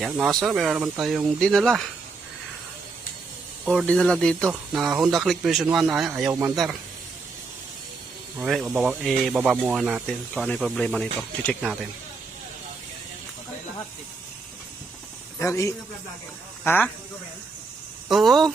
Yan mga sir, meron naman tayong dinala. Or dinala dito na Honda Click version 1 na ayaw mandar. Okay, baba, eh, baba muna natin kung ano yung problema nito. I-check natin. Yan, i- ha? Oo.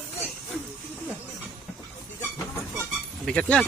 Bigat niyan.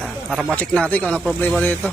Ah, para ma-check natin kung ano problema nito.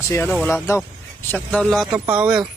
Kasi ano, wala daw. Shutdown lahat ng power.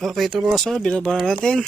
Okay, ito mga sir, binaba natin.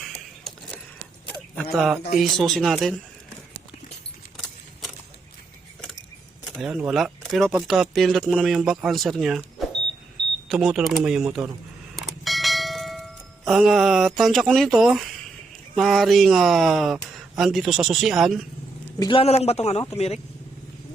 At uh, isusin natin. Ayan, wala. Pero pagka pinindot mo naman yung back answer niya, tumutulog naman yung motor. Ang uh, tansya ko nito, maaaring uh, andito sa susian. Bigla na lang ba itong ano, tumirik?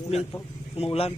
Minto, umuulan.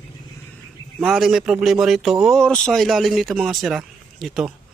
Maaaring may problema rito or sa ilalim nito mga sira. Dito.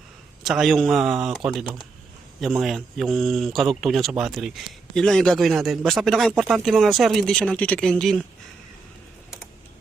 Tsaka yung uh, dito. Yung mga yan. Yung karugtong niyan sa battery. Yun lang yung gagawin natin. Basta pinaka-importante mga sir, hindi siya nag-check engine.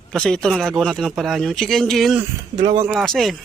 Kasi ito nagagawa natin ng paraan. Yung check engine, dalawang klase.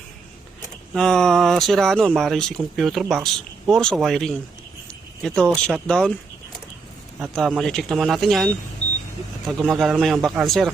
Na sira nun, maaaring si computer box or sa wiring. Ito, shutdown. At uh, check naman natin yan. At uh, gumagana naman yung back answer.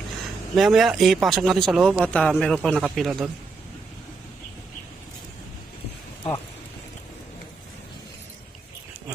Maya maya, ipasok natin sa loob at uh, meron pa nakapila doon.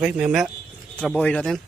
Okay, maya maya, trabuhin natin.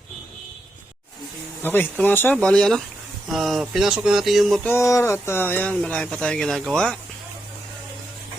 Okay, ito mga sir, bali ano, ah, pinasok na natin yung motor at uh, ayan, marami pa tayong ginagawa.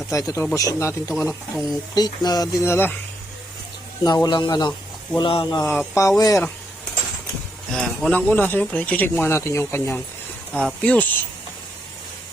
At uh, ito troubleshoot natin tong ano, tong click na dinala na walang ano, walang ah, power. Ayan, unang-una, siyempre, check muna natin yung kanyang ah, fuse.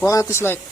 Kuha natin slide.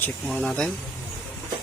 Check muna natin.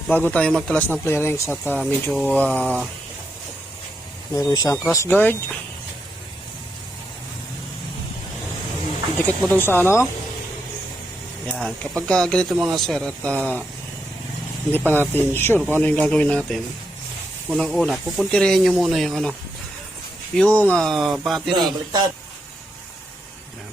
Bago tayo magtalas ng flare rings at ah, medyo ah, meron siyang crash guard. Dikit mo dun sa ano. Yan. Kapag ka ganito mga sir at ah, hindi pa natin sure kung ano yung gagawin natin. Unang-una, pupuntirin nyo muna yung ano, yung ah, battery. baliktad.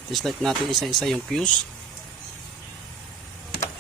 Dislike natin isa-isa yung fuse.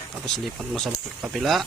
Tapos lipat mo sa kapila.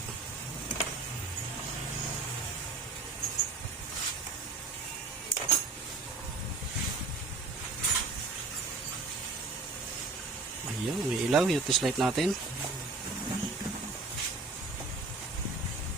Ayun, may ilaw yung test light natin.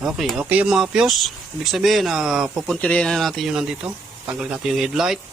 Okay, okay yung mga fuse. Ibig sabihin, na pupuntirihan na natin yung nandito. Tanggalin natin yung headlight.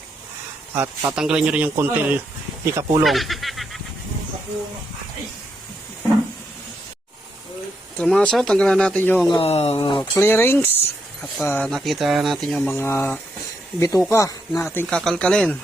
At tatanggalin nyo rin yung konti ikapulong. Ito mga sir, tanggalan natin yung uh, clearings. At ah, nakita natin yung mga bituka na ating kakalkalin.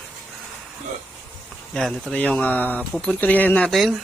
Yan, ito na yung uh, pupuntirihan natin.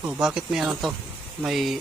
Oh, bakit may ano to? May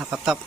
nakatap.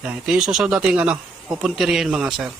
Yan, ito yung susunod nating ano, pupuntirihan mga sir.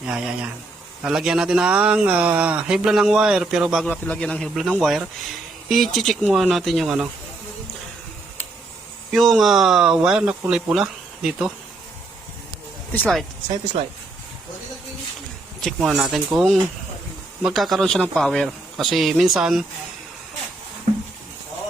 Yan, yan, yan. Lalagyan natin ng uh, hebla ng wire, pero bago natin lagyan ng hebla ng wire, i-check muna natin yung ano, yung ah, wire na kulay pula dito. This light, side this light. Check muna natin kung magkakaroon siya ng power kasi minsan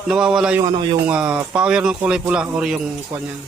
nawawala yung ano yung ah, power ng kulay pula or yung kuan yan.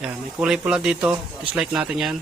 Yan, may kulay pula dito. Test light natin yan.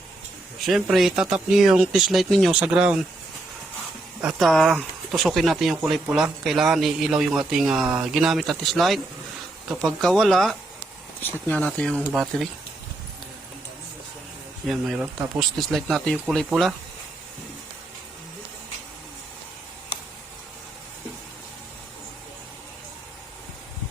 Siyempre, tatap niyo yung test light ninyo sa ground. At ah, tusukin natin yung kulay pula. Kailangan iilaw yung ating ah, ginamit na test light. Kapag kawala, test light nga natin yung battery. Yan, mayroon. Tapos light natin yung kulay pula.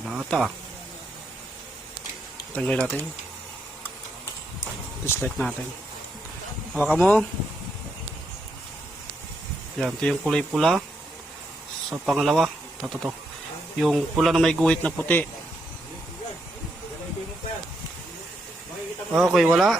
Wala ata ah. Tanggalin natin. Dislike natin. Hawakan mo. Yan, ito yung kulay pula. Sa pangalawa, ito. Yung pula na may guhit na puti. Okay, wala.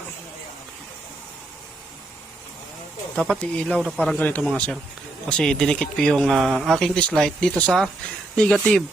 Dapat iilaw na parang ganito mga sir. Kasi dinikit ko yung ah, aking dislike dito sa negative.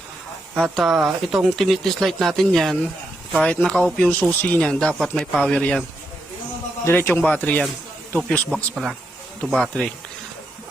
At ah, itong tinitislight natin yan, kahit naka-off yung susi niyan, dapat may power yan. Diretsong battery yan. 2 fuse box pala. 2 battery.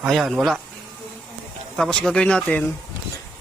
Ayan, wala. Tapos gagawin natin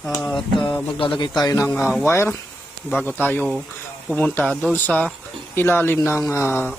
at ah, maglalagay tayo ng ah, wire bago tayo pumunta doon sa ilalim ng ah,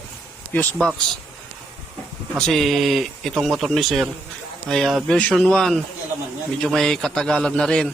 fuse box. Kasi itong motor ni Sir ay ah, version 1. Medyo may katagalan na rin.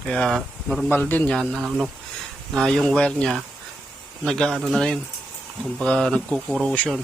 Kaya normal din yan na, ano, na yung wire niya nag-ano na rin. Kumbaga nagko-corrosion.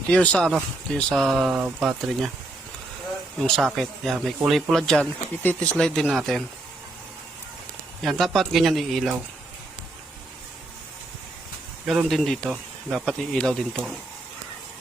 Ito yung sa ano, ito yung sa battery niya. Yung socket. Yan, may kulay pula dyan. Ititislide din natin. Yan, dapat ganyan iilaw. Ganon din dito. Dapat iilaw din to.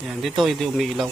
Yan, dito hindi umiilaw.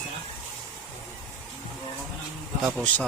Tapos, sa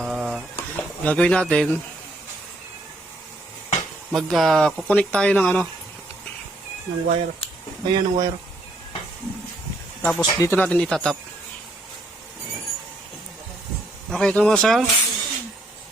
gagawin natin, mag ah, kukunik tayo ng ano, ng wire. Ayan, ng wire. Tapos, dito natin itatap. Okay, ito naman sir.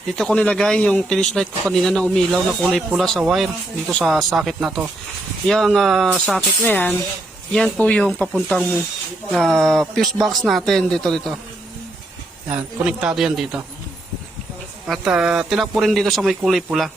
Dito ko nilagay yung tinislight ko kanina na umilaw na kulay pula sa wire dito sa socket na to. Yung ah, socket na yan, yan po yung papuntang ah, fuse box natin dito dito. Yan, konektado yan dito. At uh, tinap ko rin dito sa may kulay pula.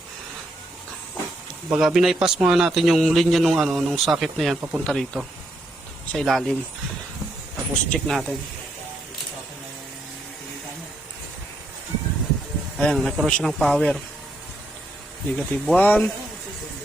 Baga binaypass muna natin yung linya nung ano nung socket na yan papunta rito sa ilalim. Tapos check natin. Ayan, nagkaroon siya ng power. Negative 1,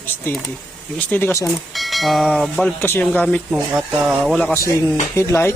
steady. Yung steady kasi ano, ah, bulb kasi yung gamit mo at ah, wala kasing headlight,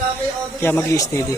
kaya mag steady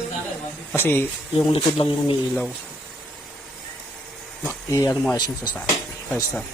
Kasi yung likod lang yung umiilaw. I-ano mo ayos sa start. Sa start.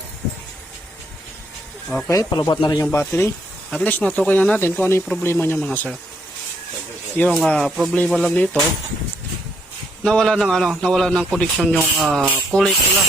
Okay, palabot na rin yung battery. At least natukoy na natin kung ano yung problema niya mga sir. Yung ah, problema lang nito, nawala ng ano, nawala ng connection yung ah, kulay pula.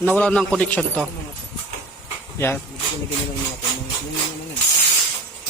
Nawala ng connection to. Yan.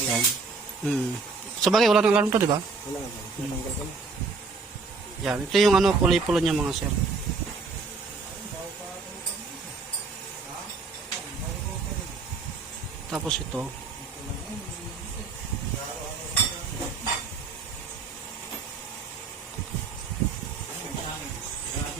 Yan. Hmm. So bagay, wala nang alarm to, di ba? Yan. Ito yung ano, kulay pula niya mga sir. Tapos ito,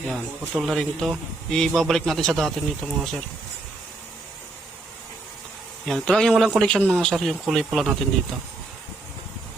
Yan, putol na rin to. Ibabalik natin sa dati nito mga sir. Yan, ito lang yung walang connection mga sir, yung kulay pula natin dito.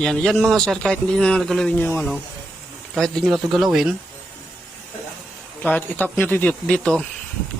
Yan, yan mga sir, kahit hindi na galawin yung ano, kahit hindi nyo na ito galawin, kahit itap nyo dito, dito,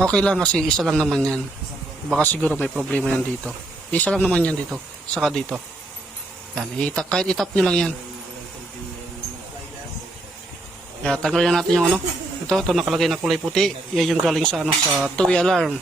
okay lang kasi isa lang naman yan. Baka siguro may problema yan dito. Isa lang naman yan dito, saka dito. Yan, itap, kahit itap nyo lang yan. Kaya tanggalin natin yung ano. Ito, ito nakalagay na kulay puti. Yan yung galing sa ano sa two-way alarm.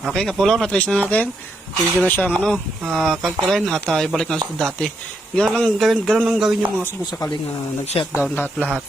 Okay, kapulo, na-trace na natin. Pwede na siyang ano, uh, kalkalin at uh, ibalik na sa dati. Ganun lang gawin, ganun lang gawin yung mga kung sakaling uh, nag-shutdown lahat-lahat.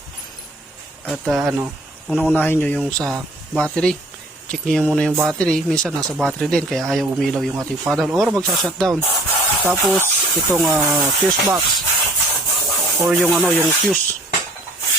At uh, ano, unang-unahin nyo yung sa battery. Check niyo muna yung battery. Minsan nasa battery din kaya ayaw umilaw yung ating panel or magsa-shutdown. Tapos itong uh, fuse box or yung ano, yung fuse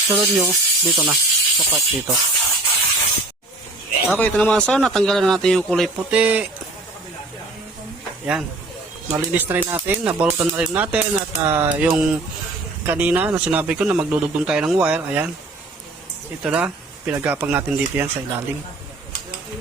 sunod nyo, dito na. Sa part dito. Okay, ito naman sir. Natanggalan na natin yung kulay puti. Yan. Malinis na rin natin. Nabalutan na rin natin. At ah, yung kanina na sinabi ko na magdudugtong tayo ng wire. Ayan. Ito na. Pinagapang natin dito yan sa ilalim.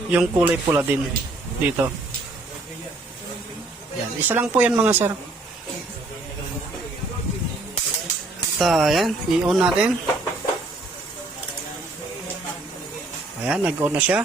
Yung kulay pula din. Dito. Yan. Isa lang po yan mga sir. At ah, ayan. I-on natin. Ayan, nag-on na siya.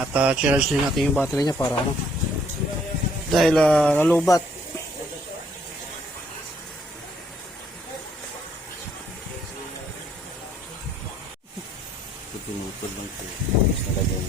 At uh, charge din natin yung battery niya para ano. Dahil uh, nalubat. pinutol lang po talagang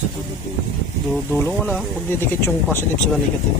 sa dulo-dulo. Du- dulo wala. Kung didikit yung positive sa negative.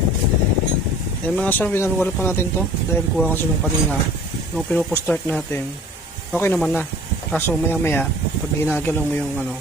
Eh mga sir, pinaluwal pa natin to. Dahil kuha kasi nung kanina. Nung pinupo-start natin, okay naman na. Kaso maya maya, pag ginagalaw mo yung ano,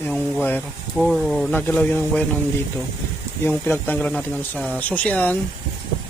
yung wire, or nagalaw yung wire nandito, yung pinagtanggalan natin ng sa susian,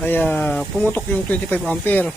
ay ah, pumutok yung 25 ampere.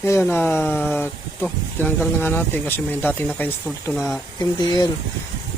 Ngayon na ito, tinanggal na nga natin kasi may dating naka-install ito na MDL.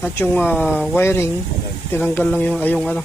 At yung ah, wiring, tinanggal lang yung, ay yung ano,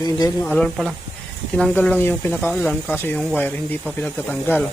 Yung hindi, yung alarm pala. Tinanggal lang yung pinaka-alarm kasi yung wire hindi pa pinagtatanggal.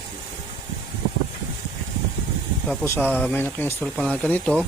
Tapos ah, may naka-install pa na ganito.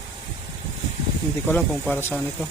Hindi ko alam kung para saan ito.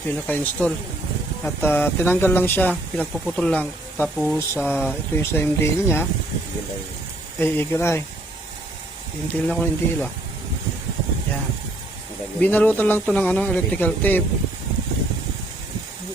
Ito yung naka-install. At ah, tinanggal lang siya, pinagpuputol lang. Tapos ah, ito yung sa MDL niya. Gulay. Eh, eagle eye. MDL na ko MDL ah. Yan. Binalutan lang to ng ano, electrical tape.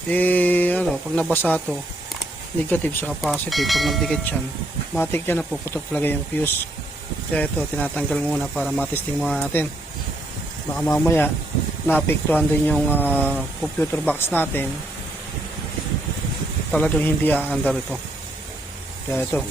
Eh, ano, pag nabasa to, negative sa positive. Pag nagdikit yan, matik yan, napuputok talaga yung fuse. Kaya ito, tinatanggal muna para matesting muna natin. Baka mamaya, naapektuhan din yung ah, computer box natin. Talagang hindi aandar ito. Kaya ito,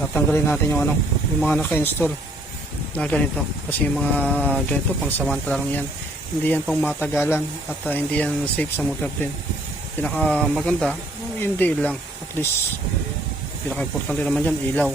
tatanggalin natin yung ano, yung mga naka-install na ganito. Kasi yung mga ganito, pang samantala lang yan. Hindi yan pang matagalan at ah, hindi yan safe sa motor din. Pinaka maganda, hindi lang. At least, pinaka importante naman yan, ilaw.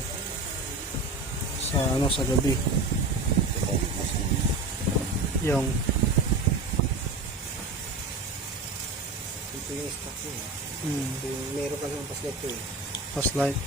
Sa ano, sa gabi. Yung Ito yung stock niya. mm, Yung meron kasi ng paslet ko eh. pass light.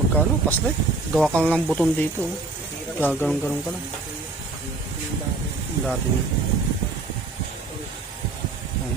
Pagkano, pass light? Gawa ka lang ng buton dito. Gaganon-ganon ka lang. Ang Dati niya.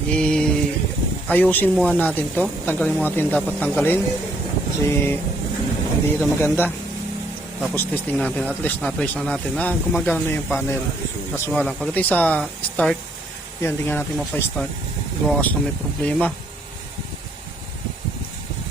I ayusin muna natin to. Tanggalin muna natin dapat tanggalin. Kasi hindi ito maganda. Tapos testing natin. At least na-trace na natin na gumagana na yung panel. Kaso nga lang. Pagdating sa start, yan, nga natin mapa-start. Gawa kasi na may problema.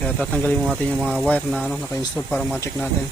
Kaya tatanggalin mo natin yung mga wire na ano, naka-install para ma-check natin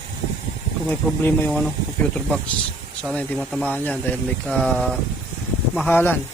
kung may problema yung ano, computer box. Sana hindi matamaan yan dahil may ka mahalan.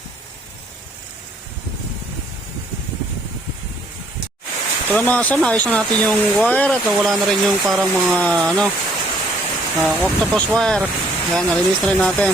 So mga son, ayos na natin yung wire at wala na rin yung parang mga ano, ah, octopus wire. Yan, nalinis na rin natin.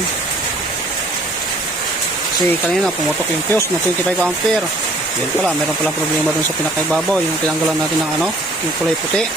Kasi kanina pumutok yung fuse na 25 ampere. Yan pala, meron palang problema dun sa pinakaibabaw. Yung tinanggalan natin ng ano, yung kulay puti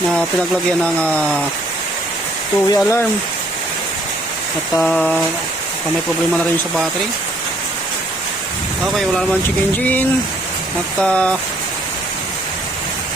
na pinaglagyan ng ah, two-way alarm. At baka may problema na rin sa battery. Okay, wala naman check engine. At uh,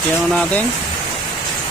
yan natin.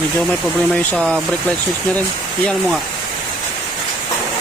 Medyo may problema yung sa brake light switch niya rin. Iyan mo nga.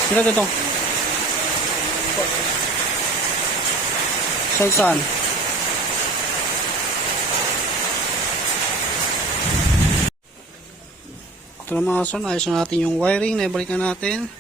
Sila dito. Sa saan? Ito na mga son, ayos na natin yung wiring, naibalik na natin.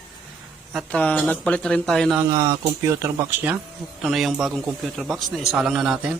At ah, nagpalit na rin tayo ng ah, computer box niya. Ito na yung bagong computer box na isa lang na natin.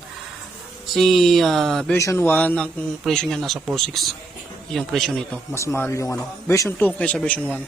Si ah, version 1, ang presyo niya nasa 4.6 yung presyo nito. Mas mahal yung ano. Version 2 kaysa version 1.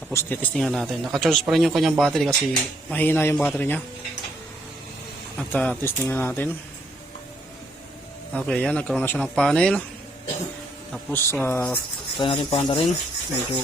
Tapos titestingan natin. Naka-charge pa rin yung kanyang battery kasi mahina yung battery niya. At ah, testingan natin. Okay, yan. Nagkaroon na siya ng panel. Tapos, uh, try natin panda rin. Medyo...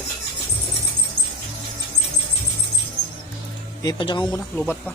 Eh, padyak mo muna. Lubat pa.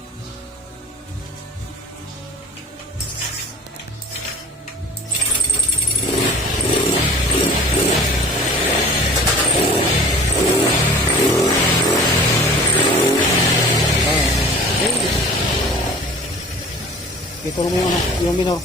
Ito mo yung ano, yung minor.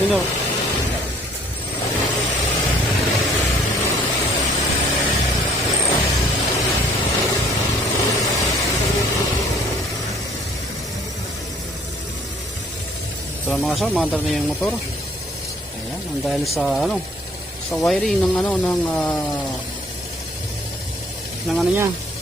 Minor. So mga sir, mga na yung motor. Ayan, ang dahil sa ano, sa wiring ng ano ng ah, ng ano niya.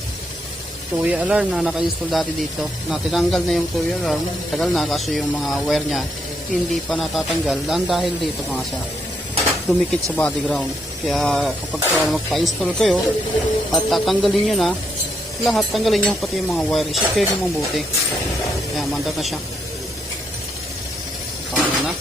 Two-way alarm na naka-install dati dito. Na tinanggal na yung two-way alarm. Tagal na kasi yung mga wire niya hindi pa natatanggal dan dahil dito mga sa dumikit sa body ground. Kaya kapag magpa-install kayo at tatanggalin nyo na, lahat tanggalin nyo pati yung mga wire. I-secure nyo mabuti. Ayan, mandar na siya. Paano na?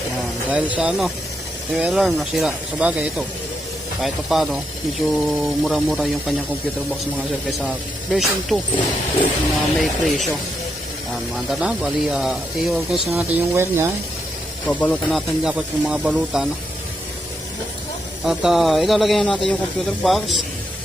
Ayan, dahil sa ano, yung alarm nasira. Sa bagay ito. Kahit pa paano, medyo mura-mura yung kanyang computer box mga sir kaysa version 2 na may presyo. Ayan, manda na. Bali, uh, i-organize na natin yung wire niya. Babalutan natin dapat yung mga balutan. At ah, ilalagay na natin yung computer box.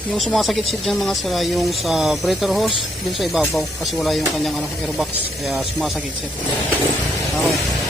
Yung sumasakit siya dyan mga sila yung sa breather hose dun sa ibabaw kasi wala yung kanyang ano, airbox kaya sumasakit siya.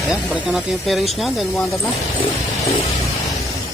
Ayan, balik na natin yung fairings niya dahil umaandar na.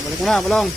Balik na, balong.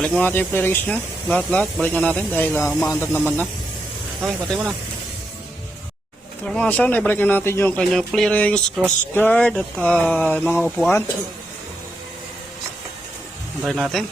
Balik mo natin yung fairings niya. Lahat-lahat, balik na natin dahil uh, umaandar naman na. Okay, patay mo na. So mga son, ibalik na natin yung kanyang clearings, cross guard at ah, mga upuan. Antayin natin.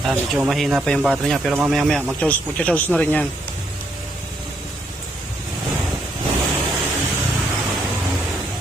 Ah, medyo mahina pa yung battery niya pero mamaya maya mag-charge, mag-charge na rin yan.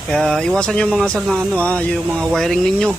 Kaya iwasan yung mga sal na ano ha, yung mga wiring ninyo.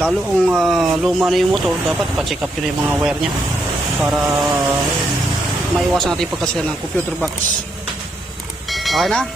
Lalo kung ah, luma na yung motor, dapat pa-check up yun yung mga wire niya para maiwasan natin yung pagkasila ng computer box. Okay na?